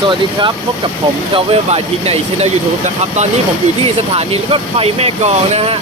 สวัสดีครับ พบกับผม t r a v e l by ทิศในช่อง YouTube นะครับ ตอนนี้ผมอยู่ที่สถานีรถไฟแม่กองนะฮะ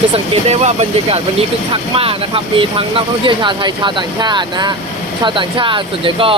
จะสังเกตได้ว่าบรรยากาศวันนี้คึกคักมากนะครับ มีทั้งนักท่องเที่ยวชาวไทยชาวต่างชาตินะฮะ ชาวต่างชาติส่วนใหญ่ก็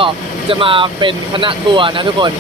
จะมาเป็นคณะทัวร์นะทุกคน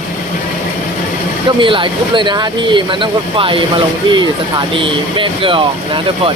ก็มีหลายกลุ่มเลยนะฮะที่มานั่งรถไฟมาลงที่สถานีแม่กองนะทุกคน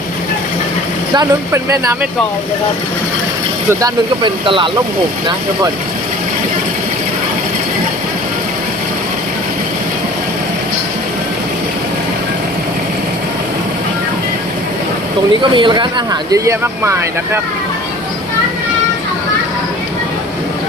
ด้านนู้นเป็นแม่น้ำแม่กองนะครับ ส่วนด้านนู้นก็เป็นตลาดล่มหุบนะทุกคน ตรงนี้ก็มีร้านอาหารเยอะแยะมากมายนะครับ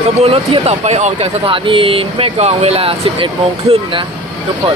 ขบวนรถที่ต่อไปออกจากสถานีแม่กองเวลา 11โมงครึ่งนะ ทุกคน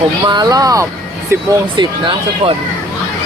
ผมมารอบ 10โมง10 นะ ทุกคน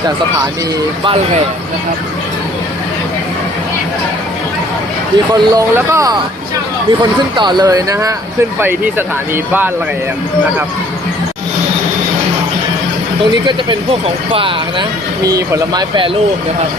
จากสถานีบ้านแหวนนะครับ มีคนลงแล้วก็มีคนขึ้นต่อเลยนะฮะ ขึ้นไปที่สถานีบ้านแหลมนะครับ รงนี้ก็จะเป็นพวกของฝากนะ มีผลไม้แปรรูปนะครับ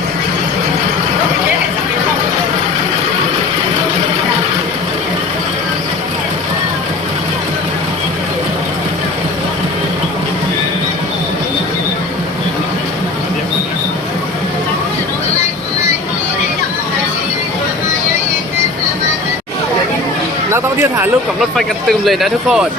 นักท่องเที่ยวถ่ายรูปกับรถไฟกันตึมเลยนะทุกคน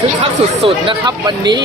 คึกคักสุดๆนะครับวันนี้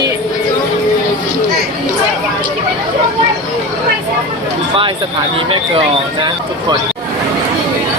ป้ายสถานีแม่กลองนะทุกคน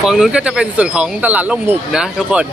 ฝั่งนู้นก็จะเป็นส่วนของตลาดล่มหุบนะทุกคน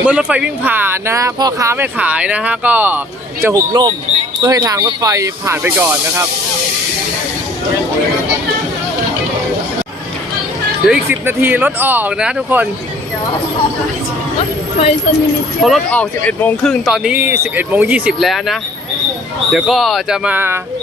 เมื่อรถไฟวิ่งผ่านนะฮะพ่อค้าแม่ขายนะฮะก็จะหุบล่มเพื่อให้ทางรถไฟผ่านไปก่อนนะครับ เดี๋ยวอีก 10 นาทีรถออกนะทุกคน พอรถออก 11โมงครึ่งตอนนี้ 11โมง20 แล้วนะ เดี๋ยวก็จะมา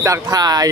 ดักถ่าย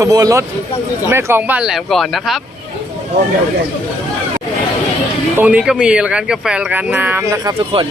ขบวนรถแม่กองบ้านแหลมก่อนนะครับ ตรงนี้ก็มีร้านกาแฟร้านน้ำนะครับทุกคน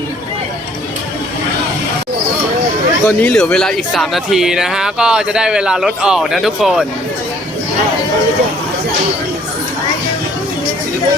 ตอนนี้เหลือเวลาอีก 3 นาทีนะฮะ ก็จะได้เวลารถออกนะทุกคน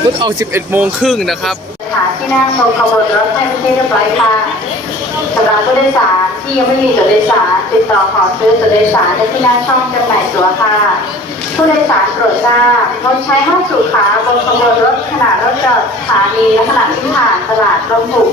รถออก 11 โมงครึ่งนะครับหาที่นั่งตรงขบวนรถให้เป็นที่เรียบร้อยค่ะสำหรับผู้โดยสารที่ยังไม่มีตั๋วโดยสารติดต่อขอซื้อตั๋วโดยสารได้ที่หน้าช่องจำหน่ายตั๋วค่ะ ผู้โดยสารโปรดทราบงดใช้ห้องสูขาบนขบวนรถขณะรถจอดสถานีและขณะที่ผ่านตลาดร่มบุก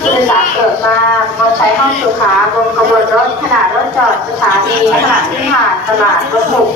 ผู้โดยสารโปรดทราบงดใช้ห้องสูขาบนขบวนรถขณะรถจอดสถานีและขณะที่ผ่านตลาดร่มบุก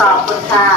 ขอบคุณค่ะ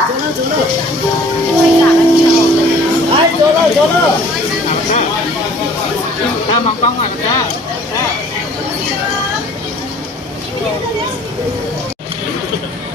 ถ้ามองกล้องก่อนนะ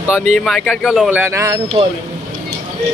ตอนนี้ไม้กั้นก็ลงแล้วนะฮะทุกคน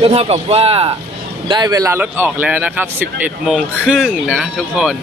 ก็เท่ากับว่าได้เวลารถออกแล้วนะครับ 11โมงครึ่งนะทุกคน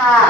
ค่ะ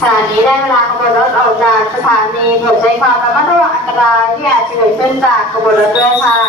ขณะนี้ได้เวลาขบวนรถออกจากสถานีโปรดใช้ความระมัดระวังอันตรายที่อาจจะเกิดขึ้นจากขบวนรถด้วยค่ะ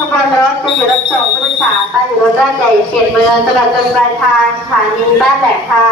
ขบวนรถจะอยู่รับส่งผู้โดยสารใต้อยู่บนด้านใหญ่เขตเมืองตลอดจนปลายทางสถานีบ้านแหลมค่ะ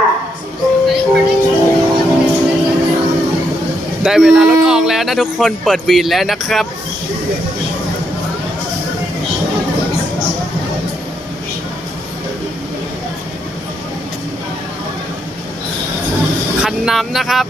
ได้เวลารถออกแล้วนะทุกคนเปิดวีนแล้วนะครับ คันนำนะครับ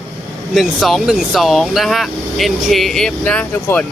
1212 นะฮะ NKF นะทุกคน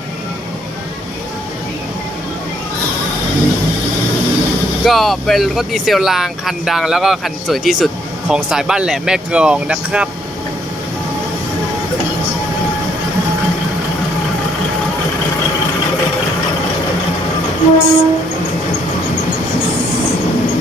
ก็เป็นรถดีเซลรางคันดัง แล้วก็คันสวยที่สุดของสายบ้านแหลมแม่กลองนะครับ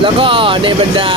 แล้วก็ในบรรดา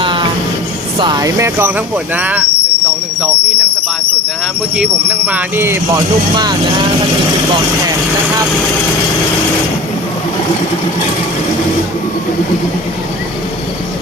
สายแม่กองทั้งหมดนะฮะ1212นี่นั่งสบายสุดนะฮะ เมื่อกี้ผมนั่งมานี่เบาะนุ่มมากนะฮะมันเป็นเบาะแข็งนะครับ フフフフ。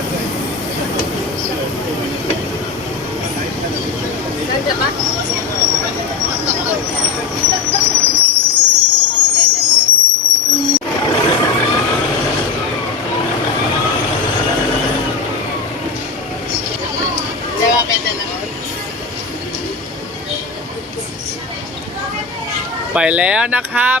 ไปแล้วนะครับ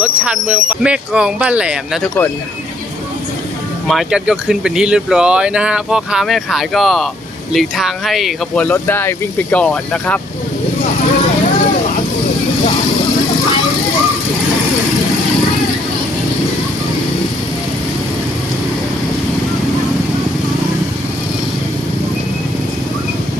รถชานเมืองแม่กองบ้านแหลมนะทุกคน หมายกันก็ขึ้นเป็นที่เรียบร้อยนะฮะพ่อค้าแม่ขายก็หลีกทางให้ขบวนรถได้วิ่งไปก่อนนะครับ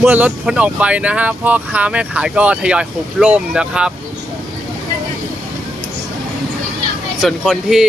เมื่อรถพ้นออกไปนะฮะพ่อค้าแม่ขายก็ทยอยหุบล่มนะครับ ส่วนคนที่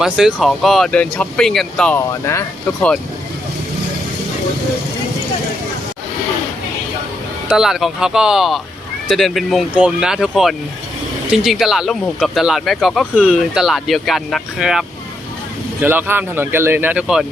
มาซื้อของก็เดินช้อปปิ้งกันต่อนะ ทุกคน ตลาดของเขาก็จะเดินเป็นวงกลมนะทุกคนจริง ๆ ตลาดล่มหุบกับตลาดแม่กอก็คือตลาดเดียวกันนะครับ เดี๋ยวเราข้ามถนนกันเลยนะทุกคน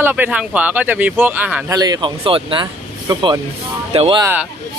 าเราไปทางขวาก็จะมีพวกอาหารทะเลของสดนะทุกคน แต่ว่า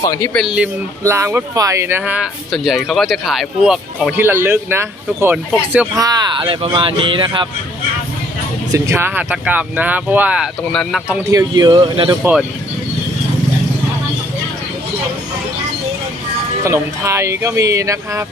ฝั่งที่เป็นริมรางรถไฟนะฮะ ส่วนใหญ่เขาก็จะขายพวกของที่ระลึกนะ ทุกคน พวกเสื้อผ้าอะไรประมาณนี้นะครับ สินค้าหัตถกรรมนะฮะ เพราะว่าตรงนั้นนักท่องเที่ยวเยอะนะทุกคน ขนมไทยก็มีนะครับ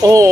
โอ้โห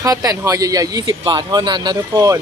ข้าวแต่นห่อใหญ่ๆ20 บาทเท่านั้นนะทุกคน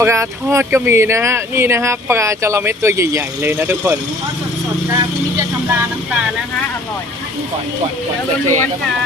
ปลาทอดก็มีนะฮะ นี่นะฮะปลาจระเม็ดตัวใหญ่ ๆ เลยนะทุกคนทอดสดๆจ้าพรุ่งนี้จะทำลาน้ำปลานะคะ อร่อยก่อนก่อนก่อนแล้วล้วนๆค่ะ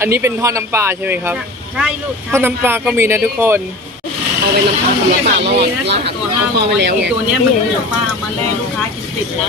อันนี้เป็นทอดน้ำปลาใช่ไหมครับ ใช่ลูกทอดน้ำปลาก็มีนะทุกคน เอาไปน้ำปลาน้ำปลาเราลาดตัวห้าร้อยแล้วตัวเนี้ยมันหัวปลามาแล่ลูกค้ากินติดนะ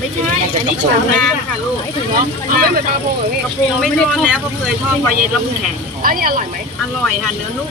ไม่ใช่ อันนี้ชมน้ำค่ะลูกไม่ถึงเนาะไม่เป็นปลาโพงเหรอกระพงไม่ทอดแล้วเพราะเคยทอดปลาเย็นแล้วมันแข็งอันนี้อร่อยไหมอร่อยค่ะเนื้อนุ่ม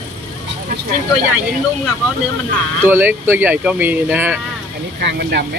ยิ่งตัวใหญ่ยิ่งนุ่มค่ะเพราะเนื้อมันหนาตัวเล็กตัวใหญ่ก็มีนะฮะอันนี้คางมันดำไหม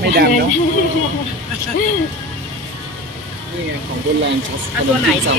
ไม่ดำเนาะนี่ไงของโบราณเขาขเอานตัว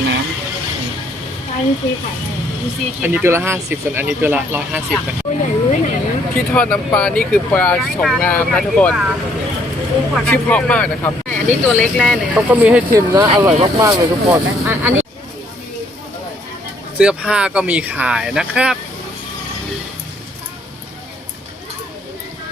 มไหนจีนดีสาวน้ดูซีอันนี้ตัวละ50ส่วนอันนี้ตัวละ150นะที่ทอดน้ำปลานี่คือปลาฉองงามนะทุกคนชื่อเพราะมากนะครับ อันนี้ตัวเล็กแร่เลยเขาก็มีให้ชิมนะ อร่อยมากๆเลยทุกคนอันนี้เสื้อผ้าก็มีขายนะครับ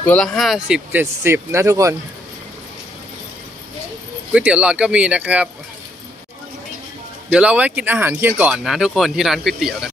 ตัวละ50 70 นะทุกคนก๋วยเตี๋ยวหลอดก็มีนะครับ เดี๋ยวเราไว้กินอาหารเที่ยงก่อนนะ ทุกคนที่ร้านก๋วยเตี๋ยวนะ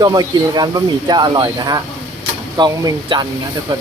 ก็มากินร้านบะหมี่เจ้าอร่อยนะฮะกองเมงจันนะทุกคน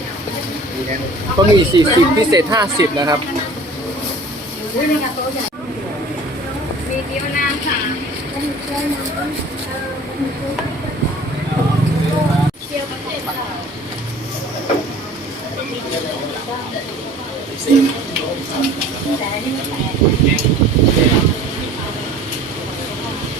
บะหมี่40พิเศษ50นะครับ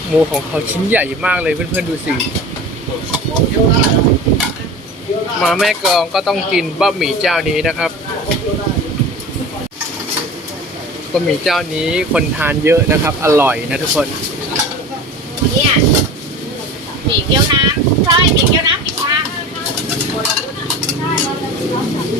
หมูของเขาชิ้นใหญ่มากเลยเพื่อนๆดูสิ มาแม่กลองก็ต้องกินบะหมี่เจ้านี้นะครับบะหมี่เจ้านี้คนทานเยอะนะครับ อร่อยนะทุกคนเนี่ยหมี่เกี๊ยวน้ำใช่หมี่เกี๊ยวน้ำกี่ชาม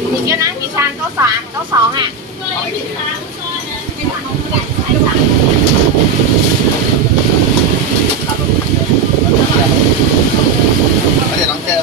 หมี่เกี๊ยวน้ำกี่ชามโต๊ะสามโต๊ะสองอะำเดี๋ยวน้องเจอ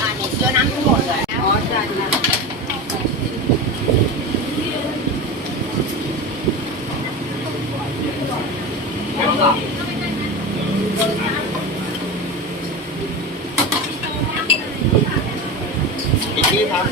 อ่าหมี่เกี๊ยวน้ำทั้งหมดเลยอ๋อใช่ใช่ อีกที่ครับ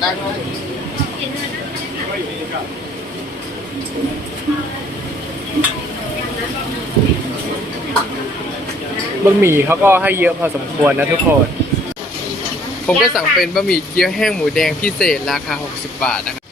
ได้ครับ บะห มี่เขาก็ให้เยอะพอสมควรนะทุกคน ผมก็สั่งเป็นบะหมี่เกี๊ยวแห้งหมูแดงพิเศษราคา 60 บาทนะครับ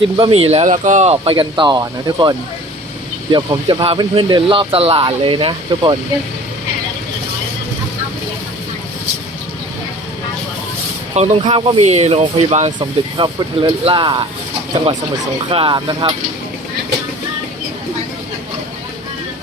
กินบะหมี่แล้วแล้วก็ไปกันต่อนะทุกคน เดี๋ยวผมจะพาเพื่อนๆเดินรอบตลาดเลยนะทุกคนฝั่งตรงข้ามก็มีโรงพยาบาลสมเด็จพระพุทธเลิศล่า จังหวัดสมุทรสงครามนะครับ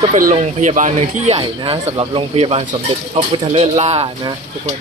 ก็เป็นโรงพยาบาลหนึ่งที่ใหญ่นะสำหรับโรงพยาบาลสมเด็จพระพุทธเลิศล่านะทุกคน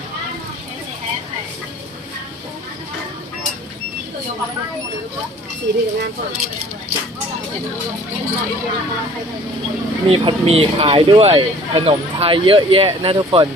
มีผัดหมี่ขายด้วย ขนมไทยเยอะแยะนะทุกคน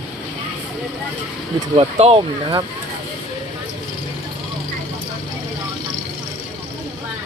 มีถั่วต้มนะครับ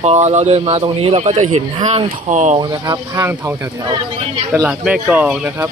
พอเราเดินมาตรงนี้เราก็จะเห็นห้างทองนะครับ ห้างทองแถวๆตลาดแม่กลองนะครับ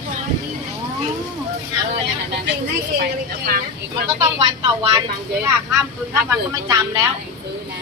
มันก็ต้องวันต่อวันถ้าข้ามคืนข้ามวันก็ไม่จำแล้ว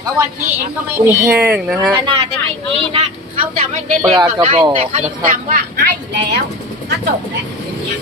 แล้ววันที่เองก็ไม่กุ้งมีแห้งนะฮะขนาดจะไม่มีนะเขาจะไม่ได้ปเล่นลากระเขาบได้อกแต่เขาจะนะครับจำว่าให้แล้วก็จบแล้วอย่างเงี้ย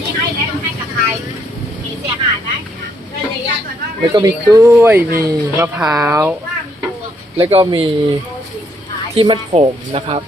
นี่ให้แล้วให้กับใครมีเสียหายไหมเรื่องอย่างเงี้ยแล้วก็มีกล้วยมีมะพร้าวว่ามีตัว แล้วก็มีที่มัดผมนะครับ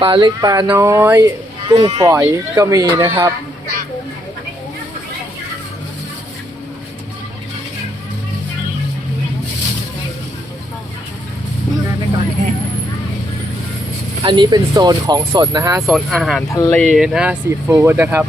ปลาเล็กปลาน้อย กุ้งฝอยก็มีนะครับ อันนี้เป็นโซนของสดนะฮะ โซนอาหารทะเลนะฮะซีฟู้ดนะครับ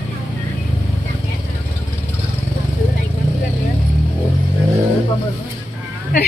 ปล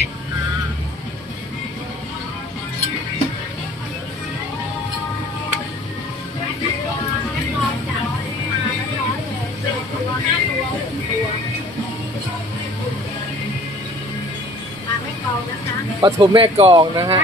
าทูแม่กลองนะฮะ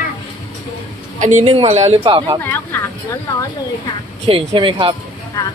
อันนี้นึ่งมาแล้วหรือเปล่าครับ แล้วค่ะร้อนๆเลยค่ะ เข่งใช่ไหมครับ ค่ะ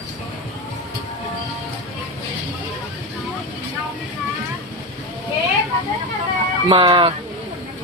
มา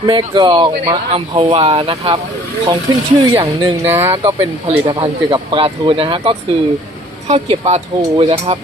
แม่กลองมาอัมพวานะครับ ของขึ้นชื่ออย่างหนึ่งนะฮะก็เป็นผลิตภัณฑ์เกี่ยวกับปลาทูนะฮะก็คือข้าวเกี๊ยวปลาทูนะครับ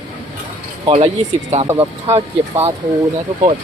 ห่อละ20สามสำหรับข้าวเกี๊ยวปลาทูนะทุกคน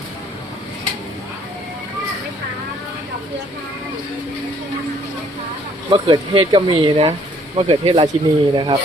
มะเขือเทศก็มีนะมะเขือเทศราชินีนะครับ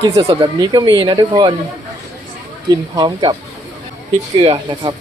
กินสดๆแบบนี้ก็มีนะทุกคนกินพร้อมกับพริกเกลือนะครับ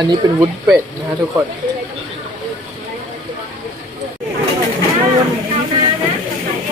อันนี้เป็นวุ้นเป็ดนะฮะทุกคน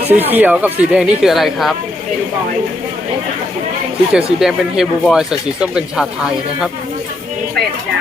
สีเขียวกับสีแดงนี่คืออะไรครับ สีเขียวสีแดงเป็นเฮบูบอยส่วนสีส้มเป็นชาไทยนะครับเป็ดจ้า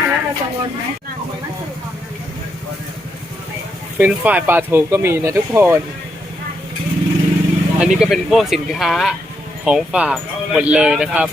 เป็นฝ่ายปลาทูก็มีนะทุกคน อันนี้ก็เป็นพวกสินค้าของฝากหมดเลยนะครับ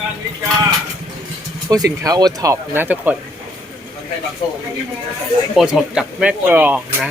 พวกสินค้าโอท็อปนะทุกคน โอท็อปจากแม่กรองนะ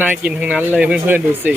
น่ากินทั้งนั้นเลยเพื่อนๆดูสิ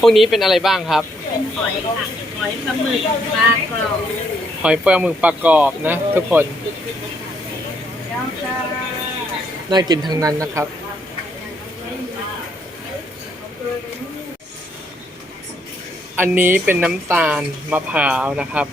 พวกนี้เป็นอะไรบ้างครับ เป็นหอยค่ะ หอยปลาหมึกปลากรอบ หอยปลาหมึกปลากรอบนะ ทุกคน น่ากินทั้งนั้นนะครับ อันนี้เป็นน้ำตาลมะพร้าวนะครับ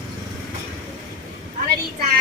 อะไรดีจ้า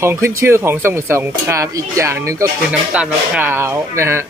ของขึ้นชื่อของสมุทรสงครามอีกอย่างหนึ่งก็คือน้ำตาลมะพร้าวนะฮะ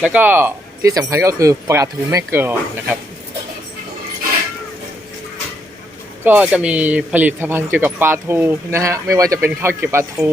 แล้วก็ที่สำคัญก็คือปลาทูแม่กลองนะครับ ก็จะมีผลิตภัณฑ์เกี่ยวกับปลาทูนะฮะ ไม่ว่าจะเป็นข้าวเกรี๊ยวปลาทู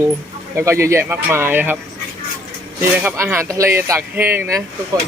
แล้วก็เยอะแยะมากมายนะครับ นี่นะครับอาหารทะเลตากแห้งนะทุกคน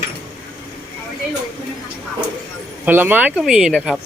ผลไม้ก็มีนะครับ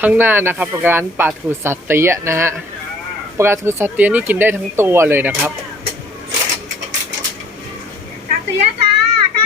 ข้างหน้านะครับร้านปลาทูสัตเตียะนะฮะปลาทูสัตเตียะนี่กินได้ทั้งตัวเลยนะครับกาเตียจ้า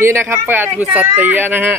นี่นะครับปลาทูสัตเตียะนะฮะ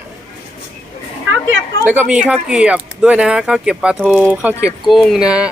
ข้าวเกรียบกุ้งแล้วก็มีข้าวเกรียบด้วยนะฮะข้าวเกรียบปลาทูข้าวเกรียบกุ้งนะฮะ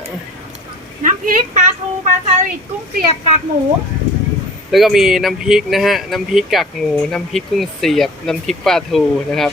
น้ำพริกปลาทูปลาสลิดกุ้งเสียบกากหมู แล้วก็มีน้ำพริกนะฮะ น้ำพริกกากหมู น้ำพริกกุ้งเสียบ น้ำพริกปลาทูนะครับ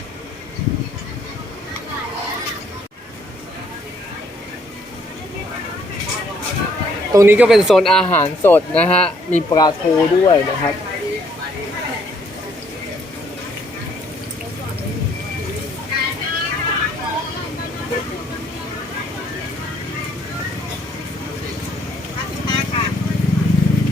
ตรงนี้ก็เป็นโซนอาหารสดนะฮะ มีปลาทูด้วยนะครับ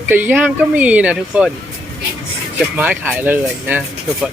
ก ไก่ย่างก็มีนะทุกคนเก็บไม้ขายเลยนะทุกคน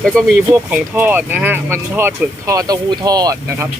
แล้วก็มีพวกของทอดนะฮะ มันทอดเผือกทอดเต้าหู้ทอดนะครับ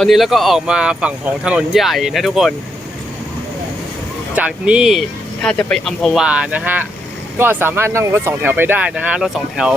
อนนี้แล้วก็ออกมาฝั่งของถนนใหญ่นะทุกคน จากนี่ถ้าจะไปอัมพวานะฮะก็สามารถนั่งรถสองแถวไปได้นะฮะรถสองแถว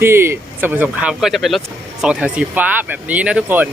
ที่สมุทรสงครามก็จะเป็นรถสองแถวสีฟ้าแบบนี้นะทุกคน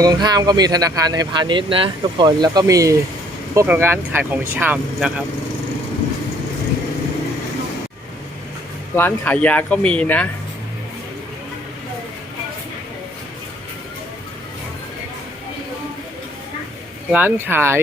งตรงข้ามก็มีธนาคารในพาณิชย์นะ ทุกคนแล้วก็มีพวกร้านขายของชำนะครับ ร้านขายยาก็มีนะ ร้านขาย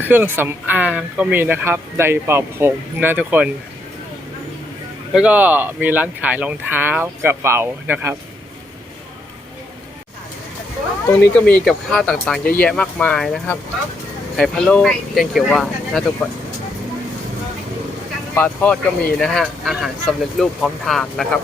เครื่องสำอางก็มีนะครับไดเป่าผมนะทุกคน แล้วก็มีร้านขายรองเท้ากระเป๋านะครับ ตรงนี้ก็มีกับข้าวต่างๆเยอะแยะมากมายนะครับ ไข่พะโล้แกงเขียวหวานนะทุกคนปลาทอดก็มีนะฮะ อาหารสำเร็จรูปพร้อมทานนะครับ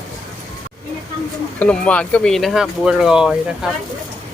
ขนมหวานก็มีนะฮะ บัวรอยนะครับ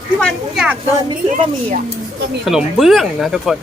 พี่วันอยากเดินไม่ซื้อบะหมี่อะขนมเบื้องนะทุกคน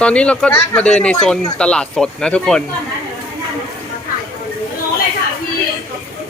ตอนนี้เราก็มาเดินในโซนตลาดสดนะทุกคน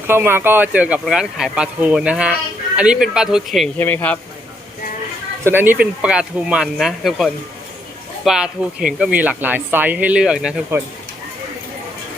เข้ามาก็เจอกับร้านขายปลาทูนะฮะ อันนี้เป็นปลาทูเข่งใช่ไหมครับ ส่วนอันนี้เป็นปลาทูมันนะทุกคน ปลาทูเข่งก็มีหลากหลายไซส์ให้เลือกนะทุกคน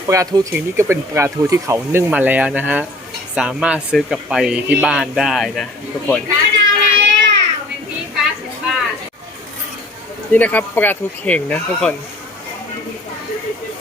ปลาทูเข่งนี่ก็เป็นปลาทูที่เขานึ่งมาแล้วนะฮะ สามารถซื้อกลับไปที่บ้านได้นะทุกคน นี่นะครับปลาทูเข่งนะทุกคน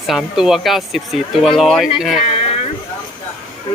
สามตัวเก้าสิบสี่ตัวร้อยนะฮะ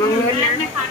ลงเงินนะคะ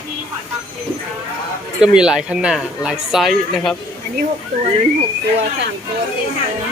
ก็มีหลายขนาดหลายไซส์นะครับ อันนี้หกตัวนั้นหกตัวสามตัวสี่ตัว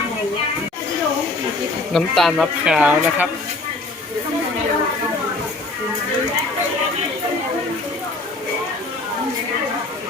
น้ำตาลมะพร้าวนะครับ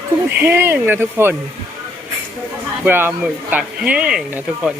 กุ้งแห้งนะทุกคนปลาหมึกตักแห้งนะทุกคน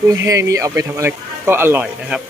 กุ้งแห้งนี่เอาไปทำอะไรก็อร่อยนะครับ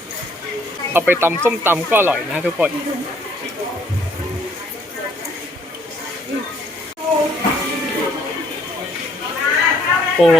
เอาไปตำส้มตำก็อร่อยนะทุกคน โอ้โห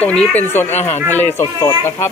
ตรงนี้เป็นโซนอาหารทะเลสดๆนะครับ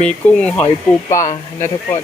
มีกุ้งหอยปูปลานะทุกคน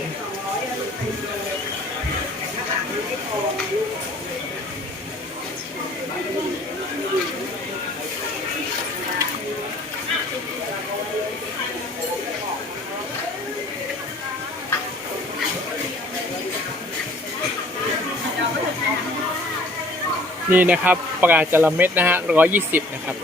นี่นะครับปลาจระเม็ดนะฮะร้อยี่สิบนะครับ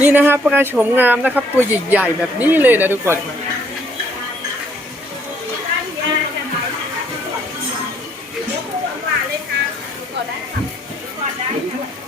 นี่นะฮะปลาโฉมงามนะครับ ตัวใหญ่ๆแบบนี้เลยนะทุกคน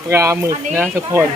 ปลาหมึกนะทุกคน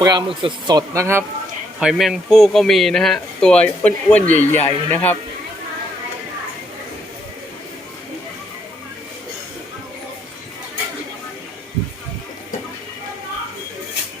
ปลาหมึกสดๆนะครับ หอยแมงผู้ก็มีนะฮะ ตัวอ้วนๆใหญ่ ๆ นะครับ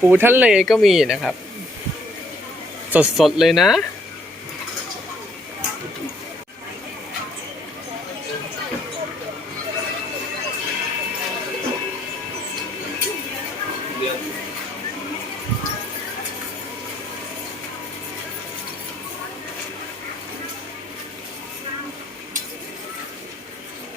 ปูทะเลก็มีนะครับ สดๆเลยนะ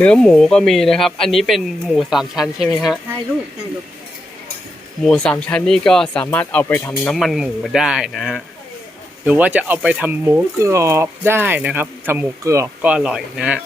เนื้อหมูก็มีนะครับ อันนี้เป็นหมูสามชั้นใช่ไหมฮะ ใช่ลูกใช่ลูกหมูสามชั้นนี่ก็สามารถเอาไปทำน้ำมันหมูได้นะฮะ หรือว่าจะเอาไปทำหมูกรอบได้นะครับทำหมูกรอบก็อร่อยนะฮะ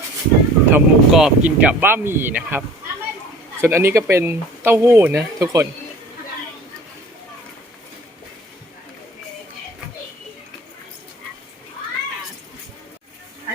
ทำหมูกรอบกินกับบะหมี่นะครับ ส่วนอันนี้ก็เป็นเต้าหู้นะทุกคนไงไอ้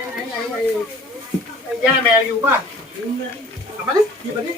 ไอ้ ย่าแมวอยู่ป่ะเอามาดิหยิบมาดิ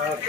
โอเค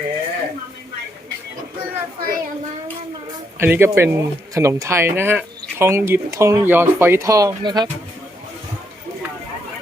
อันนี้ก็เป็นขนมไทยนะฮะทองหยิบทองหยอดฝอยทองนะครับ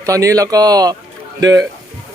ตอนนี้เราก็เดิน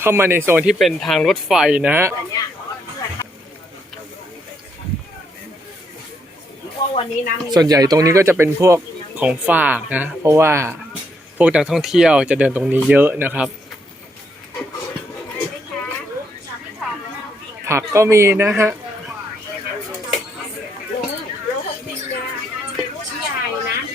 เข้ามาในโซนที่เป็นทางรถไฟนะฮะ ว่าวันนี้น้ำ ส่วนใหญ่ตรงนี้ก็จะเป็นพวกของฝากนะ เพราะว่าพวกนักท่องเที่ยวจะเดินตรงนี้เยอะนะครับ ผักก็มีนะฮะ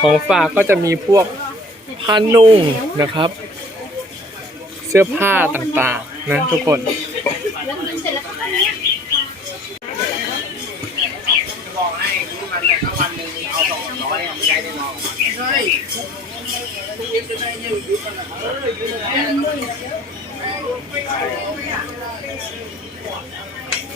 ของฝากก็จะมีพวกผ้านุ่งนะครับ เสื้อผ้าต่างๆ นะทุกคน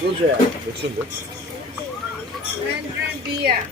ดูเจ้าดูสิดู100 beer 100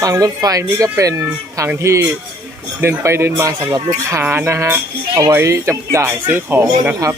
ทางรถไฟนี่ก็เป็นทางที่เดินไปเดินมาสำหรับลูกค้านะฮะ เอาไว้จับจ่ายซื้อของนะครับ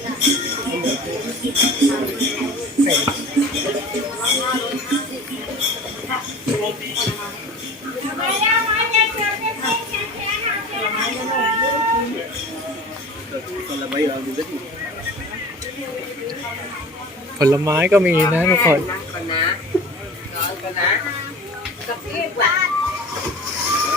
ผลไม้ก็มีนะทุกคน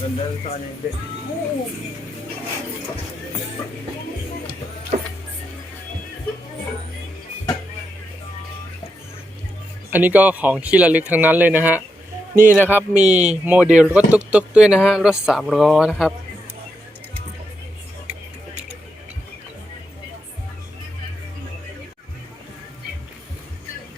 เดินตอนนี้เด็กอันนี้ก็ของที่ระลึกทั้งนั้นเลยนะฮะ นี่นะครับมีโมเดลรถตุ๊กๆด้วยนะฮะ รถสามล้อนะครับ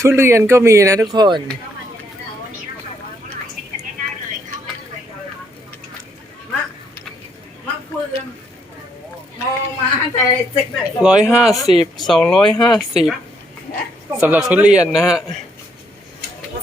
ทุเรียนก็มีนะทุกคนมามาคุยกันมองมาแต่เซ็กแบบร้อยห้าสิบสองร้อยห้าสิบสำหรับทุเรียนนะฮะ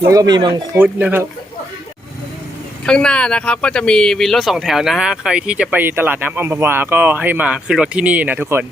แล้วก็มีมังคุดนะครับ ข้างหน้านะครับก็จะมีวินรถสองแถวนะฮะ ใครที่จะไปตลาดน้ำอัมพวาก็ให้มาขึ้นรถที่นี่นะทุกคน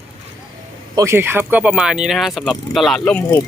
โอเคครับก็ประมาณนี้นะฮะสำหรับตลาดล่มหุบ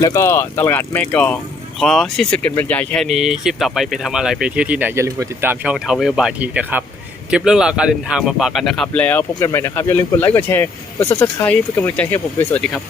แล้วก็ตลาดแม่กอง ขอสิ้นสุดกันบรรยายแค่นี้ คลิปต่อไปไปทำอะไรไปเที่ยวที่ไหน อย่าลืมกดติดตามช่อง Travel by T นะครับคลิปเรื่องราวการเดินทางมาฝากกันนะครับ แล้วพบกันใหม่นะครับ อย่าลืมกดไลค์กดแชร์กด subscribe เป็นกำลังใจให้ผมด้วยสวัสดีครับ